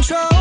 control.